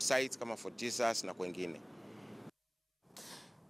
sites kama Fort Jesus na kwengine.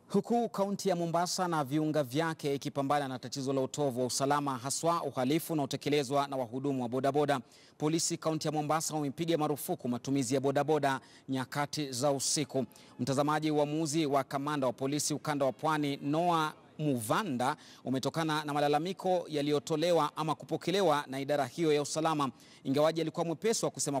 Huku kaunti ya Mombasa na viunga vyake ikipambana na tatizo la utovu wa usalama haswa uhalifu unaotekelezwa na wahudumu wa bodaboda, polisi kaunti ya Mombasa wamepiga marufuku matumizi ya bodaboda nyakati za usiku. Mtazamaji, uamuzi wa kamanda wa polisi ukanda wa Pwani Noah Muvanda umetokana na malalamiko yaliyotolewa ama kupokelewa na idara hiyo ya usalama, ingawaji alikuwa mwepesi wa kusema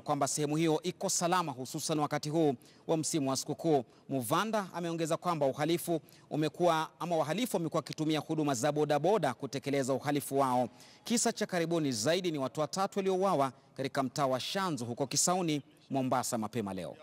kwamba sehemu hiyo iko salama, hususan wakati huu wa msimu wa sikukuu. Muvanda ameongeza kwamba uhalifu umekuwa ama wahalifu wamekuwa wakitumia huduma za bodaboda kutekeleza uhalifu wao. Kisa cha karibuni zaidi ni watu watatu waliouawa katika mtaa wa Shanzu huko Kisauni, Mombasa mapema leo.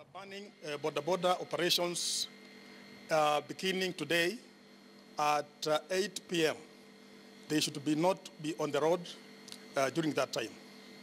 At uh, 8 p.m. They should be not be on the road uh, during that time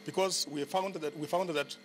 because we found that we found that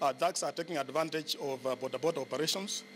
uh, thugs are taking advantage of uh, border border operations